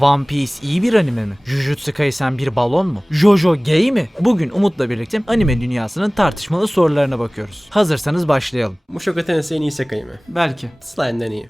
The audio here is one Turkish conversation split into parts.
One Piece iyi bir anime mi? Jujutsu Kaisen bir balon mu? Jojo gay mi? Bugün Umut'la birlikte anime dünyasının tartışmalı sorularına bakıyoruz. Hazırsanız başlayalım. Mushoku Tensei en iyi isekai mi? Belki. Slime'den iyi.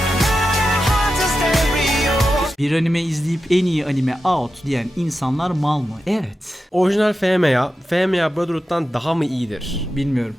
Bir anime izleyip en iyi anime out diyen insanlar mal mı? Evet. Orijinal FMA, FMA Brotherhood'dan daha mı iyidir? Bilmiyorum.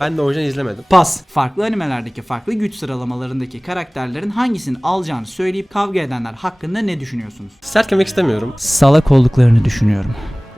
Ben de orijinal izlemedim. Pas. Farklı animelerdeki farklı güç sıralamalarındaki karakterlerin hangisini alacağını söyleyip kavga edenler hakkında ne düşünüyorsunuz? Sert yemek istemiyorum. Salak olduklarını düşünüyorum.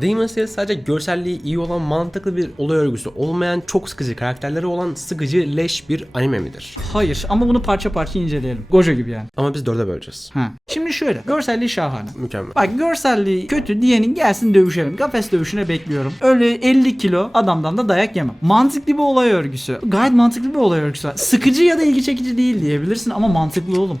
Demon Slayer sadece görselliği iyi olan mantıklı bir olay örgüsü olmayan çok sıkıcı karakterleri olan sıkıcı leş bir anime midir? Hayır ama bunu parça parça inceleyelim. Gojo gibi yani. Ama biz dörde böleceğiz. Ha. Şimdi şöyle. Görselliği şahane. Mükemmel. Bak görselliği kötü diyenin gelsin dövüşelim. Kafes dövüşüne bekliyorum. Öyle 50 kilo adamdan da dayak yemem. Mantıklı bir olay örgüsü. Gayet mantıklı bir olay örgüsü var. Sıkıcı ya da ilgi çekici değil diyebilirsin ama mantıklı oğlum.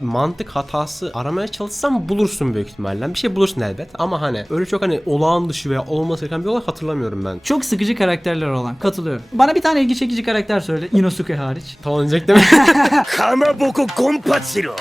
Mantık hatası aramaya çalışsam bulursun büyük ihtimalle. Bir şey bulursun elbet ama hani öyle çok hani olağan dışı veya olması gereken bir olay hatırlamıyorum ben. Çok sıkıcı karakterler olan. Katılıyorum. Bana bir tane ilgi çekici karakter söyle. Inosuke hariç. Tamam diyecektim.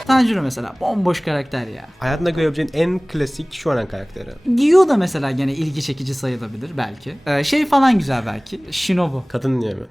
Tanjiro mesela. Bomboş karakter ya. Hayatında görebileceğin en klasik şu an karakteri. Gyu da mesela gene ilgi çekici sayılabilir belki. Ee, şey falan güzel belki. Shinobu. Kadın niye mi?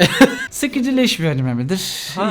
Sıkıcı leş bir anime midir?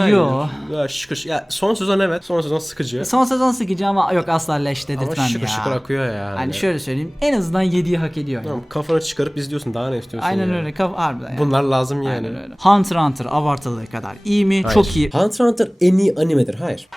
Yo. Ya şıkır ya son sezon evet. Son sezon sıkıcı. Son sezon sıkıcı ama yok asla leş Ama dedirtmem şıkır ya. şıkır akıyor ya. Hani şöyle söyleyeyim en azından 7'yi hak ediyor. yani. Tamam, kafanı çıkarıp izliyorsun daha ne istiyorsun Aynen ya? öyle. Kaf harbiden yani. Bunlar lazım yani. Aynen öyle. Hunter Hunter abartıldığı kadar iyi mi? Hayır. Çok iyi. Hunter Hunter en iyi animedir. Hayır.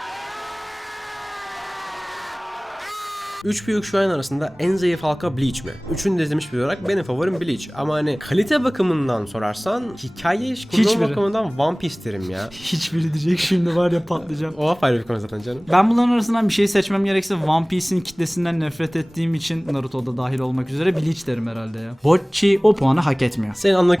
Üç büyük şu an arasında en zayıf halka Bleach mi? Üçünü de izlemiş olarak benim favorim Bleach. Ama hani kalite bakımından sorarsan hikaye Hiçbiri. kurulum bakımından One Piece derim ya. Hiçbiri diyecek şimdi var ya patlayacağım. O apayrı bir konu zaten canım. Ben bunların arasından bir şey seçmem gerekse One Piece'in kitlesinden nefret ettiğim için Naruto'da dahil olmak üzere Bleach derim herhalde ya. Bocchi o puanı hak etmiyor. Senin anlık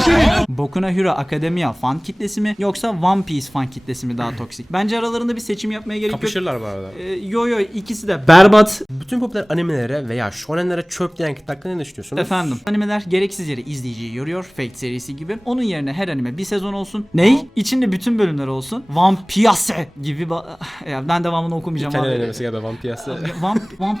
Boku no Hero Academia fan kitlesi mi yoksa One Piece fan kitlesi mi daha toksik? Bence aralarında bir seçim yapmaya gerek yok. kapışırlar bu arada. Ee, yo yo ikisi de berbat. Bütün popüler animelere veya shonenlere çöp diyen kitle hakkında ne düşünüyorsunuz? Efendim animeler gereksiz yere izleyiciyi yoruyor Fate serisi gibi. Onun yerine her anime bir sezon olsun. Ney? İçinde bütün bölümler olsun. One Piece gibi ba- ya ben devamını okumayacağım İtalyan animesi galiba One Piece'ı. One, One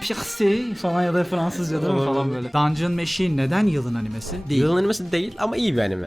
Piece falan ya da Fransızca değil mi falan böyle. Dungeon Machine neden yılın animesi? Değil. Yılın animesi değil ama iyi bir anime.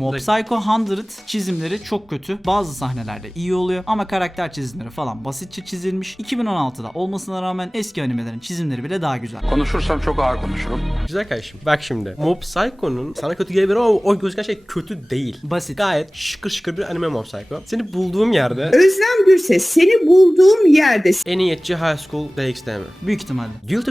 Mob Psycho 100 çizimleri çok kötü. Bazı sahnelerde iyi oluyor ama karakter çizimleri falan basitçe çizilmiş. 2016'da olmasına rağmen eski animelerin çizimleri bile daha güzel. Konuşursam çok ağır konuşurum. Güzel kardeşim. Bak şimdi. Mob Psycho'nun sana kötü gelebilir ama o gözüken şey kötü değil. Basit. Gayet şıkır şıkır bir anime Mob Psycho. Seni bulduğum yerde Özlem Gürses seni bulduğum yerde en iyi High School DxD mi? Büyük ihtimalle. Guilty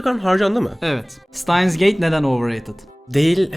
Crown harcandı mı? Evet. Steins Gate neden overrated? Değil.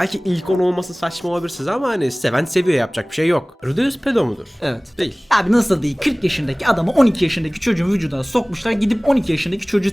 Belki ilk on olması saçma olabilir size ama hani seven seviyor yapacak bir şey yok. Rudeus pedo mudur? Evet. Değil. Abi nasıl değil? 40 yaşındaki adamı 12 yaşındaki çocuğun vücuduna sokmuşlar gidip 12 yaşındaki çocuğu...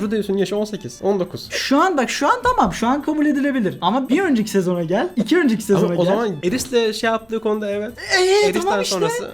Rudeus'un yaşı 18, 19. Şu an bak şu an tamam şu an kabul edilebilir. Ama bir önceki sezona gel. iki önceki sezona Ama gel. o zaman Eris'le şey yaptığı konuda evet. Eee Eris'ten tamam işte. sonrası.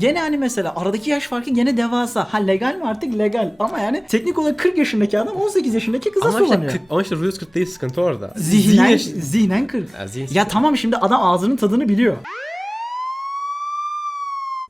Gene hani mesela aradaki yaş farkı gene devasa. Ha legal mi artık legal. Ama yani teknik olarak 40 yaşındaki adam 18 yaşındaki kıza Ama işte, sulanıyor. 40, ama işte Rudeus 40 değil sıkıntı orada. Zihnen, zihnen 40. Ya zihin- Ya tamam şimdi adam ağzının tadını biliyor.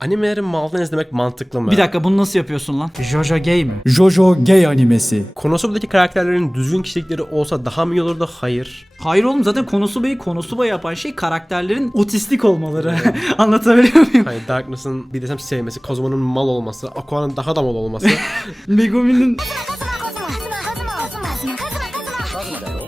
Animeleri maldan izlemek mantıklı mı? Bir dakika bunu nasıl yapıyorsun lan? Jojo gay mi? Jojo gay animesi. Konosube'daki karakterlerin düzgün kişilikleri olsa daha mı iyi olurdu? Hayır. Hayır oğlum zaten Konosube'yi Konosuba yapan şey karakterlerin otistik olmaları. Anlatabiliyor muyum? Hani Darkness'ın bir desem sevmesi, Kazuma'nın mal olması, Aqua'nın daha da mal olması. Megumi'nin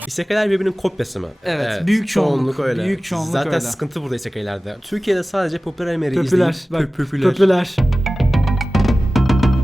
İsekai'ler birbirinin kopyası mı? Evet, büyük çoğunluk, öyle. büyük çoğunluk Zaten öyle. sıkıntı burada Isekai'lerde. Türkiye'de sadece popüler animeleri popüler. izleyip, Bak, popüler. popüler.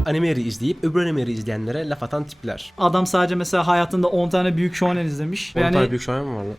animeleri izleyip öbür animeleri izleyenlere laf atan tipler. Adam sadece mesela hayatında 10 tane büyük shonen izlemiş. Yani... Yani tane büyük şahin mi var lan?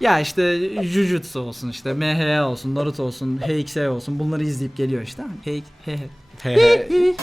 ya işte Jujutsu olsun işte MHA olsun Naruto olsun HX olsun bunları izleyip geliyor işte. Hey, he, he. He he.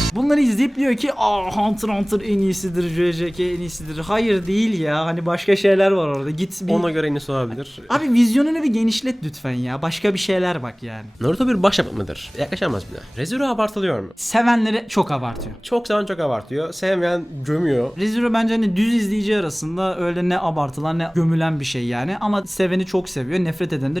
Bunlar bunları izleyip diyor ki aa Hunter Hunter en iyisidir, JJK en iyisidir. Hayır değil ya. Hani başka şeyler var orada. Git bir... Ona göre en iyisi olabilir. Abi vizyonunu bir genişlet lütfen ya. Başka bir şeyler bak yani. Naruto bir başyapıt mıdır? Yaklaşamaz bile. Rezero abartılıyor mu? Sevenleri çok abartıyor. Çok seven çok abartıyor. Sevmeyen gömüyor. ReZero bence hani düz izleyici arasında öyle ne abartılan ne gömülen bir şey yani. Ama seveni çok seviyor. Nefret edeni de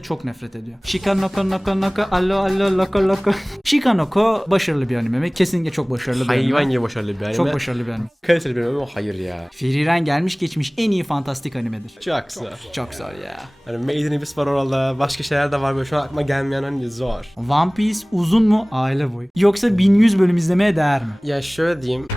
çok nefret ediyor. Shikanoko noko noko allo allo loko loko. Shikanoko başarılı bir anime? Kesinlikle çok başarılı bir Hayvan anime. gibi başarılı bir anime. Çok başarılı bir anime. Kaliteli bir anime ama hayır ya. Firiren gelmiş geçmiş en iyi fantastik animedir. Çok zor. Çok zor ya. Hani Made in Abyss var orada. Başka şeyler de var böyle şu an aklıma gelmeyen hani zor. One Piece uzun mu? Aile boyu. Yoksa 1100 bölüm izlemeye değer mi? Ya şöyle diyeyim.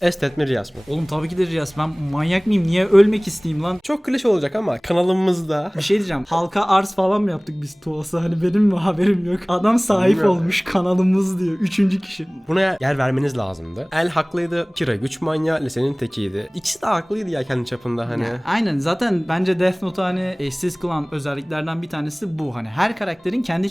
Estet mi Riyas mı? Oğlum tabii ki de Riyas. Ben manyak mıyım? Niye ölmek isteyeyim lan? Çok klişe olacak ama kanalımızda Bir şey diyeceğim. Halka arz falan mı yaptık biz Tuğası? Hani benim mi haberim yok. Adam sahip Bilmiyorum. olmuş kanalımız diyor. Üçüncü kişi. buna yer vermeniz lazımdı. El haklıydı. Kira güç manyağı lisenin tekiydi. İkisi de haklıydı ya kendi çapında hani. Ya, aynen zaten bence Death Note hani eşsiz kılan özelliklerden bir tanesi bu hani her karakterin kendi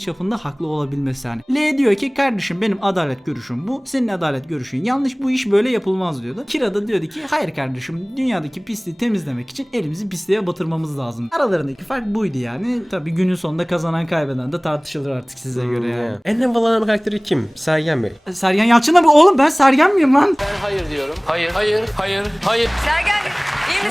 çapında haklı olabilmesi hani. L diyor ki kardeşim benim adalet görüşüm bu senin adalet görüşün yanlış bu iş böyle yapılmaz diyordu. Kira da diyordu ki hayır kardeşim dünyadaki pisliği temizlemek için elimizi pisliğe batırmamız lazım. Aralarındaki fark buydu yani. Tabi günün sonunda kazanan kaybeden de tartışılır artık size göre yani. Yani. En havalı karakteri kim? Sergen Bey. Sergen Yalçın'a mı? Oğlum ben Sergen miyim lan? hayır diyorum. Hayır, hayır, hayır, hayır. Sergen iyi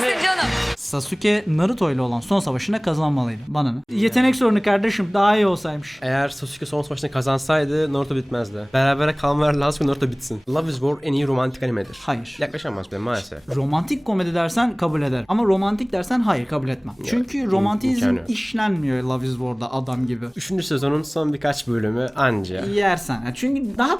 misin canım? Sasuke Naruto ile olan son savaşında kazanmalıydı. Bana ne? Yetenek sorunu kardeşim daha iyi olsaymış. Eğer Sasuke son savaşını kazansaydı Naruto bitmezdi. Berabere kalmalar lazım ki Naruto bitsin. Love is War en iyi romantik animedir. Hayır. Yaklaşamaz bile maalesef. Romantik komedi dersen kabul ederim. Ama romantik dersen hayır kabul etmem. Çünkü romantizm imkanı yok. işlenmiyor Love is War'da adam gibi. Üçüncü sezonun son birkaç bölümü anca. Yersen. Ya Çünkü daha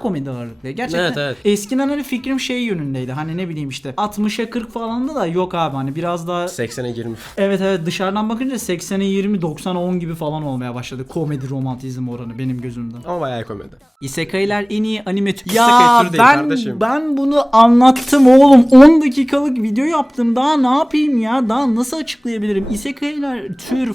komedi ağırlıklı. Gerçekten Evet, evet. eskiden hani fikrim şey yönündeydi. Hani ne bileyim işte 60'a 40 falan da yok abi hani biraz daha 80'e 20. Evet evet dışarıdan bakınca 80'e 20 90'a 10 gibi falan olmaya başladı. Komedi romantizm oranı benim gözümden. Ama bayağı komedi. Isekai'ler en iyi anime türü. Isekai Ya türü değil ben kardeşim. ben bunu anlattım oğlum. 10 dakikalık video yaptım. Daha ne yapayım ya? Daha nasıl açıklayabilirim? Isekai'ler tür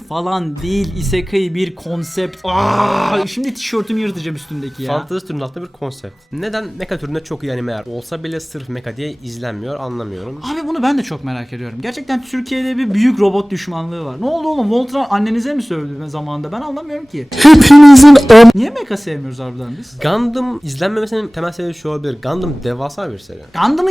falan değil. Isekai bir konsept. Aa, şimdi tişörtümü yırtacağım üstündeki ya. Fantezi türünün altında bir konsept. Neden mecha türünde çok iyi animeler olsa bile sırf mecha diye izlenmiyor anlamıyorum. Abi bunu ben de çok merak ediyorum. Gerçekten Türkiye'de bir büyük robot düşmanlığı var. Ne oldu oğlum? Voltron annenize mi sövdü zamanında? Ben anlamıyorum ki. Hepinizin Niye mecha sevmiyoruz harbiden biz? Gundam izlenmemesinin temel sebebi şu olabilir. Gundam devasa bir seri. Gundam'ı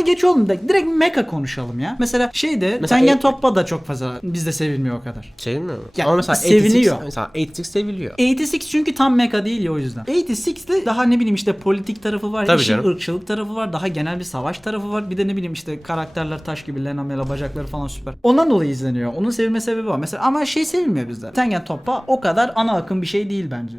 geç oğlum da direkt mecha konuşalım ya. Mesela şeyde Mesela Tengen e- Toppa da çok fazla bizde sevilmiyor o kadar. Sevilmiyor mu? Ya, Ama mesela seviliyor. 86, mesela 86 seviliyor. 86 çünkü tam mecha değil ya o yüzden. 86'de daha ne bileyim işte politik tarafı var, Tabii işin canım. ırkçılık tarafı var, daha genel bir savaş tarafı var. Bir de ne bileyim işte karakterler taş gibi, Lena Mela bacakları falan süper. Ondan dolayı izleniyor. Onun sevilme sebebi var. Mesela ama şey sevilmiyor bizde. Tengen Toppa o kadar ana akım bir şey değil bence.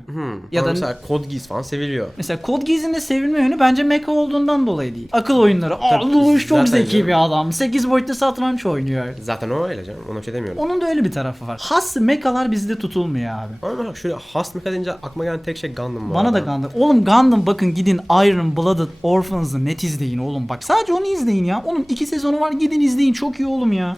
Hmm. Ya Ama da mesela Code Geass falan seviliyor. Mesela Code Geass'in de sevilme yönü bence mecha olduğundan dolayı değil. Akıl oyunları. Aa Lelouch çok zeki canım. bir adam. 8 boyutlu satranç oynuyor. Zaten o öyle canım. Ona bir şey demiyorum. Onun da öyle bir tarafı var. Has mekalar bizde tutulmuyor abi. Ama bak şöyle has mecha deyince aklıma gelen tek şey Gundam bu Bana da. Gundam. Oğlum Gundam bakın gidin Iron Blooded Orphans'ı net izleyin oğlum. Bak sadece onu izleyin ya. Onun iki sezonu var gidin izleyin. Çok iyi oğlum ya.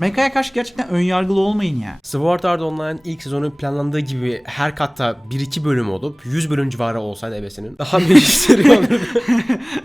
Meka'ya karşı gerçekten önyargılı olmayın ya. Sword Art Online ilk sezonu planlandığı gibi her katta 1-2 bölüm olup 100 bölüm civarı olsaydı ebesinin daha bir seri olurdu.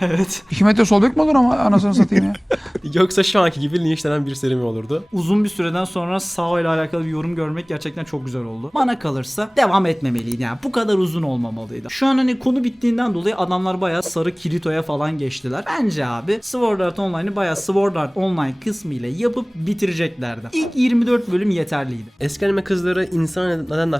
evet. 2 metre sol bek mi olur ama anasını satayım ya. Yoksa şu anki gibi linçlenen bir seri mi olurdu? Uzun bir süreden sonra Sao ile alakalı bir yorum görmek gerçekten çok güzel oldu. Bana kalırsa devam etmemeliydi yani. Bu kadar uzun olmamalıydı. Şu an hani konu bittiğinden dolayı adamlar bayağı sarı Kirito'ya falan geçtiler. Bence abi Sword Art Online'ı bayağı Sword Art Online kısmı ile yapıp bitireceklerdi. İlk 24 bölüm yeterliydi. Eski anime kızları insana neden daha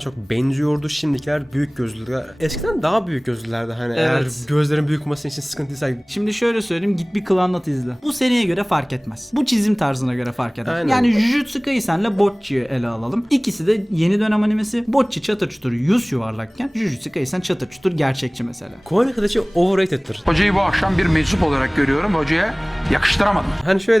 çok benziyordu şimdikiler büyük gözlüler. Eskiden daha büyük gözlülerdi hani eğer Evet. gözlerin büyük olması için sıkıntıysa Şimdi şöyle söyleyeyim git bir klanlat izle. Bu seriye göre fark etmez. Bu çizim tarzına göre fark eder. Aynen. Yani Jujutsu Kaisen'le Bocchi'yi ele alalım. İkisi de yeni dönem animesi. Bocchi çatır çutur yüz yuvarlakken Jujutsu Kaisen çatır çutur gerçekçi mesela. Koen Kadachi overrated'tır. Hocayı bu akşam bir meczup olarak görüyorum. Hocaya yakıştıramadım. Hani şöyle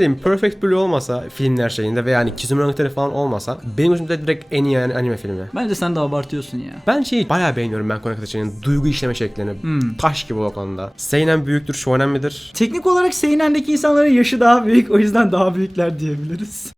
diyeyim Perfect Blue olmasa filmler şeyinde veya hani Kizumi Kitari falan olmasa benim gözümde direkt en iyi yani anime filmi. Bence sen de abartıyorsun ya. Ben şeyi bayağı beğeniyorum ben Koen Kadachi'nin duygu işleme şeklini. Hmm. Taş gibi o konuda. Seinen büyüktür, shonen midir? Teknik olarak Seinen'deki insanların yaşı daha büyük. O yüzden daha büyükler diyebiliriz.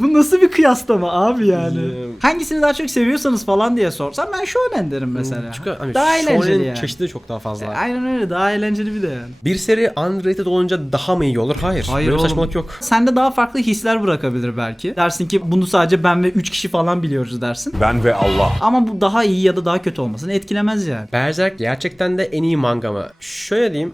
Bu nasıl bir kıyaslama abi yani? Ee, Hangisini daha çok seviyorsanız falan diye sorsam ben shonen derim mesela. Çünkü hani daha eğlenceli yani. çeşidi çok daha fazla. Aynen öyle daha eğlenceli bir de yani. Bir seri underrated olunca daha mı iyi olur? Hayır. Hayır Böyle bir oğlum. saçmalık yok. Sende daha farklı hisler bırakabilir belki. Dersin ki bunu sadece ben ve 3 kişi falan biliyoruz dersin. Ben ve Allah. Ama bu daha iyi ya da daha kötü olmasını etkilemez yani. Berserk gerçekten de en iyi manga mı? Şöyle diyeyim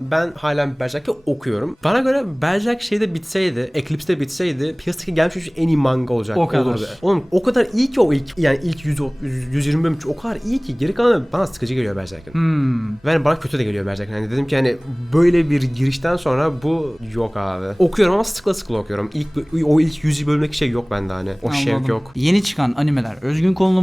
ben halen Berserk'i okuyorum. Bana göre Berserk şeyde bitseydi, Eclipse'de bitseydi piyasadaki gelmiş en iyi manga olacak. O kadar. Olurdu. Oğlum o kadar iyi ki o ilk yani ilk 100, 100 120 bölüm o kadar iyi ki geri kalanı bana sıkıcı geliyor Berserk'in. Hmm. Yani bana kötü de geliyor Berserk'in. Yani dedim ki hani böyle bir girişten sonra bu yok abi. Okuyorum ama sıkla sıkla okuyorum. İlk o ilk 100 bölümdeki şey yok bende hani. O şevk Anladım. yok. Yeni çıkan animeler özgün konulu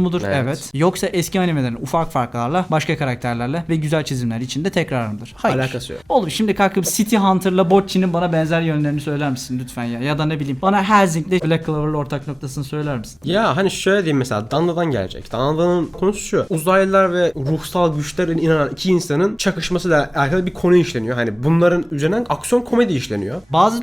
mudur? Evet. Evet. Yoksa eski animelerin ufak farklarla, başka karakterlerle ve güzel çizimler içinde tekrar mıdır? Hayır. Alakası yok. Oğlum şimdi kalkıp City Hunter'la Botchi'nin bana benzer yönlerini söyler misin lütfen ya? Ya da ne bileyim bana Helsing'le Black Clover'la ortak noktasını söyler misin? Ya hani şöyle diyeyim mesela Danda'dan gelecek. Danda'nın konusu şu. Uzaylılar ve ruhsal güçlerin inanan iki insanın çakışmasıyla alakalı bir konu işleniyor. Hani bunların üzerinden aksiyon komedi işleniyor. Bazı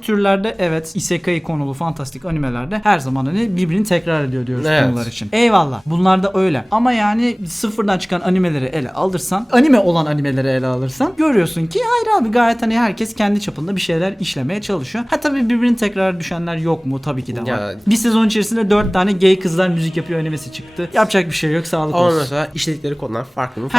türlerde evet isekai konulu fantastik animelerde her zaman hani birbirini tekrar ediyor diyoruz Evet. konular için. Eyvallah. Bunlar da öyle. Ama yani sıfırdan çıkan animeleri ele alırsan, anime olan animeleri ele alırsan görüyorsun ki hayır abi gayet hani herkes kendi çapında bir şeyler işlemeye çalışıyor. Ha tabii birbirini tekrar düşenler yok mu? Tabii ki de var. Ya- Bir sezon içerisinde 4 tane gay kızlar müzik yapıyor animesi çıktı. Yapacak bir şey yok sağlık Ama olsun. mesela işledikleri konular farklı mı? Heh,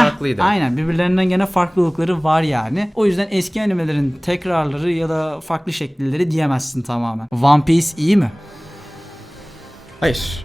Farklıydı. Aynen birbirlerinden gene farklılıkları var yani. O yüzden eski animelerin tekrarları ya da farklı şekilleri diyemezsin tamamen. One Piece iyi mi? Hayır.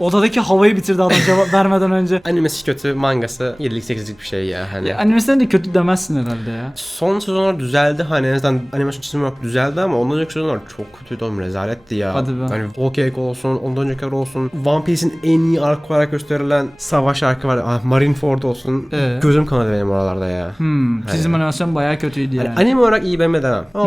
Odadaki havayı bitirdi adam cevap vermeden önce. Animesi kötü, mangası 7'lik 8'lik bir şey ya hani. Ya, animesine de kötü demezsin herhalde ya. Son sezonlar düzeldi hani en azından animasyon çizimi olarak düzeldi ama ondan önceki sezonlar çok kötüydü oğlum rezaletti ya. Hadi be. Hani Volcanic olsun, ondan öncekiler olsun. One Piece'in en iyi ark olarak gösterilen savaş arkı var. Ah, Marineford olsun. Ee? Gözüm kanadı benim oralarda ya. Hmm, çizim animasyon bayağı kötüydü yani. Hani anime olarak iyi beğenme demem. Ama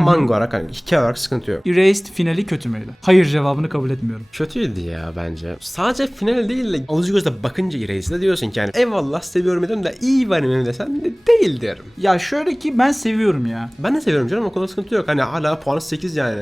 manga olarak hani hikaye olarak sıkıntı yok. Erased finali kötü müydü? Hayır cevabını kabul etmiyorum. Kötüydü ya bence. Sadece final değil de alıcı gözle bakınca Erased'e diyorsun ki yani eyvallah seviyorum dedim de iyi anime mi desem de değil derim. Ya şöyle ki ben seviyorum ya. Ben de seviyorum canım o konuda sıkıntı yok. Hani hala puanı 8 yani.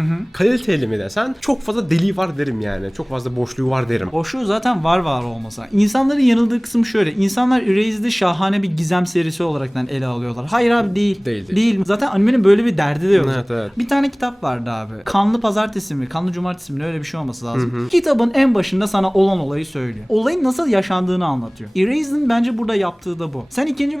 Kaliteli mi desen çok fazla deliği var derim yani. Çok fazla boşluğu var derim. Boşluğu zaten var var olmasa. İnsanların yanıldığı kısım şöyle. İnsanlar Erased'i şahane bir gizem serisi olaraktan ele alıyorlar. Hayır abi değil. Değil, değil. Zaten animenin böyle bir derdi de yok. Evet, evet. Bir tane kitap vardı abi. Kanlı pazartesi mi? Kanlı cumartesi mi? Öyle bir şey olması lazım. Kitabın en başında sana olan olayı söylüyor. Olayın nasıl yaşandığını anlatıyor. Erased'in bence burada yaptığı da bu. Sen ikinci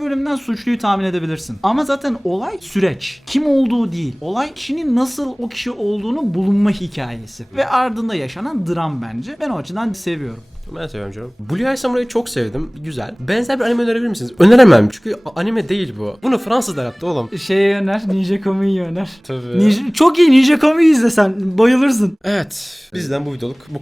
bölümden suçluyu tahmin edebilirsin. Ama zaten olay süreç. Kim olduğu değil. Olay kişinin nasıl o kişi olduğunu bulunma hikayesi. Ve ardında yaşanan dram bence. Ben o açıdan seviyorum. Ben seviyorum canım. Blue Eye Samurai'ı çok sevdim. Güzel. Benzer bir anime önerebilir misiniz? Öneremem çünkü anime değil bu. Bunu Fransızlar yaptı oğlum. Şeye öner, Ninja Kami'yi öner. Tabii. Ninja, çok iyi Ninja Kami'yi izlesen bayılırsın. Evet. Bizden bu videoluk bu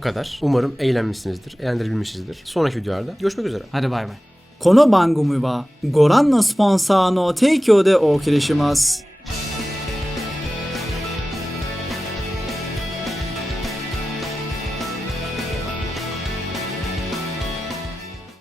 kadar. Umarım eğlenmişsinizdir. Eğlendirilmişizdir. Sonraki videolarda görüşmek üzere. Hadi bay bay. この番組はご覧のスポンサーの提供でお送りします。